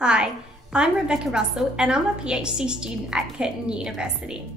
Hi, I'm Rebecca Russell and I'm a PhD student at Curtin University.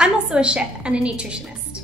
I'm also a chef and a nutritionist.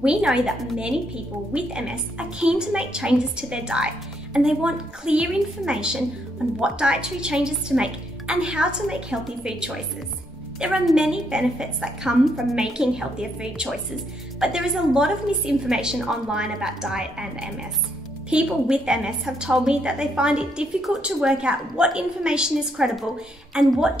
We know that many people with MS are keen to make changes to their diet and they want clear information on what dietary changes to make and how to make healthy food choices. There are many benefits that come from making healthier food choices, but there is a lot of misinformation online about diet and MS. People with MS have told me that they find it difficult to work out what information is credible and what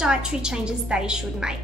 dietary changes they should make.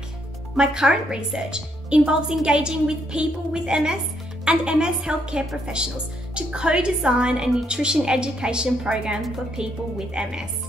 My current research involves engaging with people with MS and MS healthcare professionals to co-design a nutrition education program for people with MS.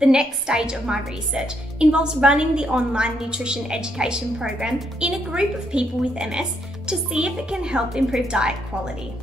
The next stage of my research involves running the online nutrition education program in a group of people with MS to see if it can help improve diet quality.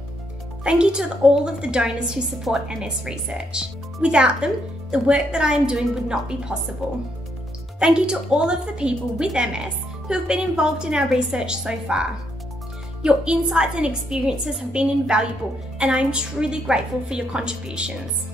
Thank you to all of the donors who support MS research. Without them, the work that I am doing would not be possible. Thank you to all of the people with MS who have been involved in our research so far. Your insights and experiences have been invaluable and I am truly grateful for your contributions.